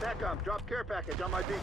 Jump. Drop care package on my beacon.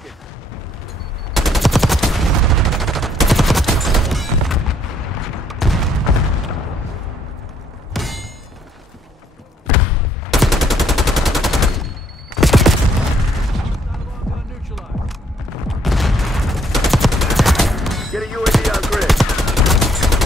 Get a UAV on grid.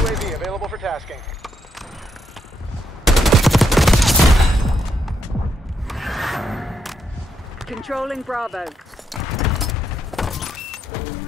UAV available for tasking. Controlling Bravo.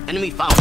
Enemy found.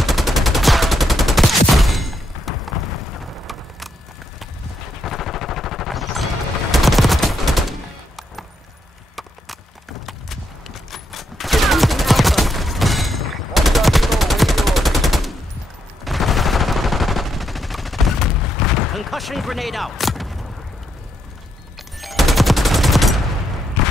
Concussion grenade out.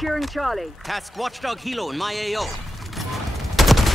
Securing Charlie. Task Watchdog Helo in my AO.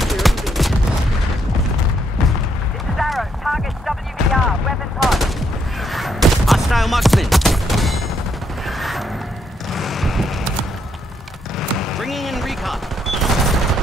Securing B. This is Arrow. Target WVR. Weapon pod. Hostile marksman. Bringing in recon.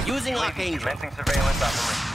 Using Archangel. Commencing surveillance operation.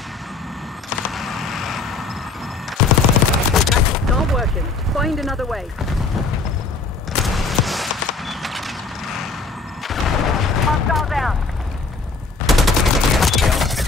Not working. Find another way.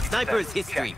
Sniper's history.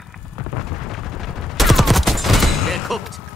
They're cooked.